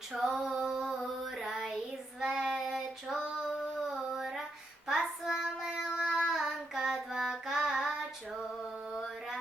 Учора із вечора пасла меланка два качора,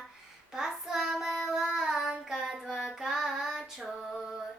пасла меланка два качор.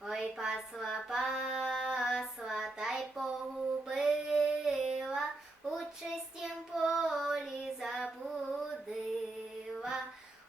Ой, пасла, пасла, та й погубила, у чистім полі забудила,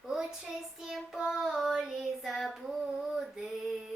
у чистім полі забуди,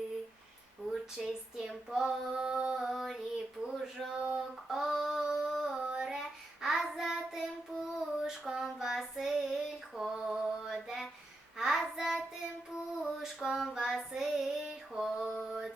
Пушком Василь ход.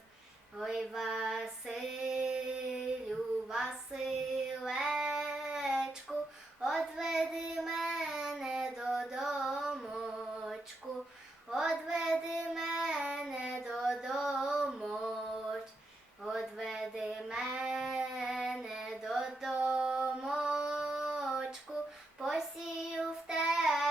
Ой, Василь.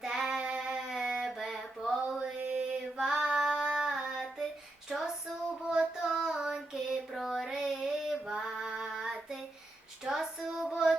тебе поливати, що суботоньки проривати, що суботоньки